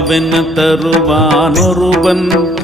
தாவென தருவான் ஒருவன்.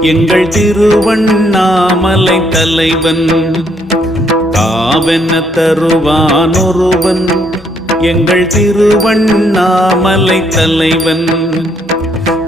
எங்கள் திருவண்ணாமலை தலைவன். தாவென தருவான் ஒருவன். எங்கள் திருவண்ணாமலை தலைவன்.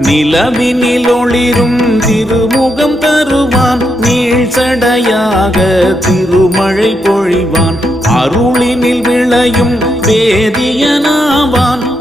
நிலவினில் ஒளிரும் திருமுகம் தருவான். நீள் சடையாக திருமழை பொழிவான். அருளினில் விளையும் வேதியனாவான்.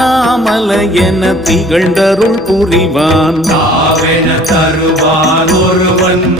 அண்ணாமலை என திகழ்ந்தருள் புரிவான். தாவென தருவான் ஒருவன்.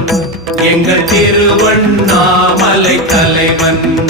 எங்கள் திருவண்ணாமலை தலைவன்.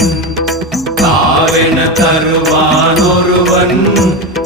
தாவென தருவான் ஒருவன்.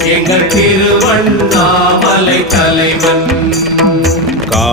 எங்கள் திருவண்ணாமலை தலைவன்.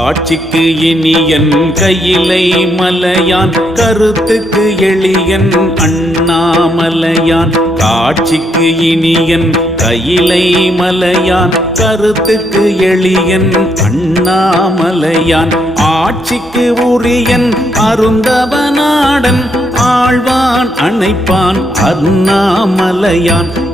காட்சிக்கு இனியன் கையிலை மலையான் கருத்துக்கு எளியன் அண்ணாமலையான். காட்சிக்கு இனியன் கையிலை மலையான் கருத்துக்கு எளியன் அண்ணாமலையான். ஆட்சிக்கு உரியன் அருந்தவனாடன் ஆழ்வான் அணைப்பான் அண்ணாமலையான்.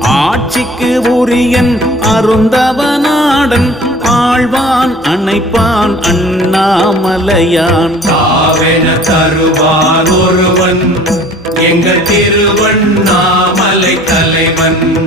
ஆட்சிக்கு உரியன் அருந்தவனாடன் ஆழ்வான் அணைப்பான் அண்ணாமலையான். தாவென தருவான் ஒருவன் எங்கள் திருவண்ணாமலை தலைவன்.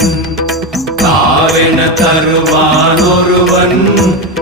தாவென தருவான் ஒருவன்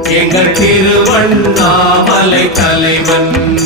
எங்கள் திருவண்ணாமலை தலைவன்.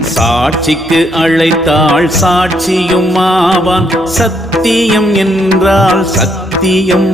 சாட்சிக்கு அழைத்தாள் சாட்சியும் ஆவான் சத்தியம் என்றால் சத்தியம்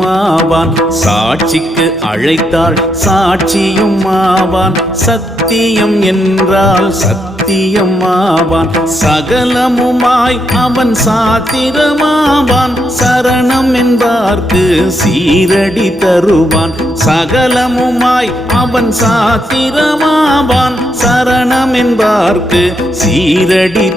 ஆவான் சாட்சிக்கு அழைத்தாள் சாட்சியும் ஆவான் சத்தியம் என்றால் சத்தியம் ஆவான் சகலமுமாய் அவன் சாத்திரமாவான். சரணம் என்பார்க்கு சீரடி தருவான். சகலமுமாய் அவன் சாத்திரமாவான். சரணம் என்பார்க்கு சீரடி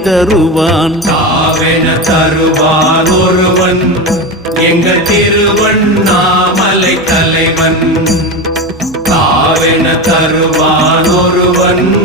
தருவான். தருவான் ஒருவன். எங்கள் திருவண்ணாமலை தலைவன். தாவென தருவான் ஒருவன்.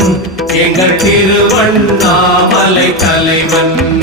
எங்கள் திருவண்ணாமலை தலைவன்.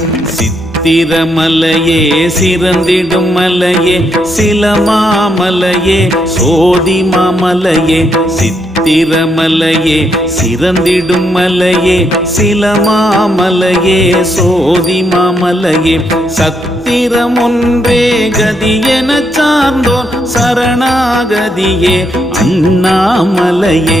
சித்திரமலையே சிறந்திடும் மலையே சிலமாமலையே சோதிமாமலையே சித்த திறமலையே சிறந்திடும் மலையே சிலமாமலையே சோதிமாமலையே சத்திரம் ஒன்றே கதி எனச் சார்ந்தோன் சரணாகதியே அண்ணாமலையே.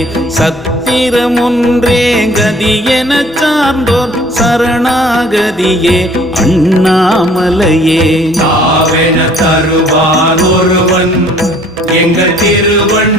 சத்திரம் ஒன்றே கதி எனச் சார்ந்தோன் சரணாகதியே அண்ணாமலையே. தாவென தருவான் ஒருவன் எங்கள் திருவன்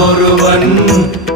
ஒருவன்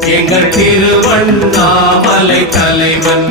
எங்கள் திருவண்ணாமலை தலைவன்.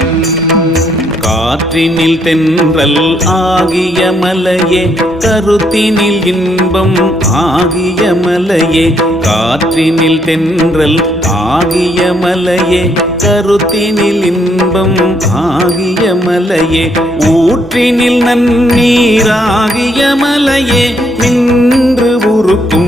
காற்றினில் தென்றல் ஆகிய மலையே கருத்தினில் இன்பம் ஆகிய மலையே காற்றினில் தென்றல் ஆகிய மலையே கருத்தினில் இன்பம் ஆகிய மலையே ஊற்றினில் நன்னீராகிய மலையே நின்று உருக்கும்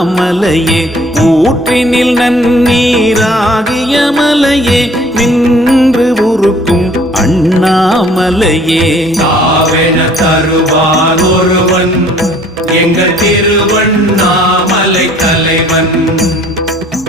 அண்ணாமலையே ஊற்றினில் நன்னீராகிய மலையே நின்று உருக்கும் அண்ணாமலையே. தாவென தருவான் ஒருவன் எங்கள் திருவண்ணாமலை தலைவன்.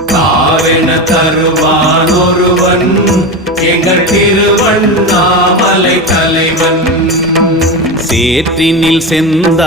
தாவென தருவான் ஒருவன் எங்கள் திருவண்ணாமலை தலைவன். சேற்றினில் செந்தாமரையானாய்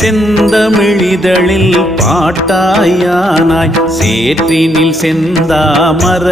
செந்தமிழிதழில் பாட்டாயானாய் சேற்றினில் செந்தாமரையானாய்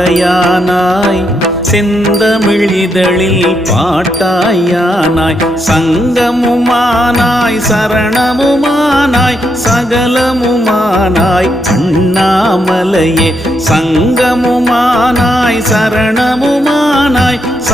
செந்தமிழிதழில் பாட்டாயானாய் சங்கமுமானாய் சரணமுமானாய் சகலமுமானாய் அண்ணாமலையே சங்கமுமானாய் சரணமுமானாய்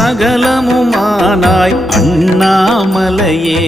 சகலமுமானாய் அண்ணாமலையே.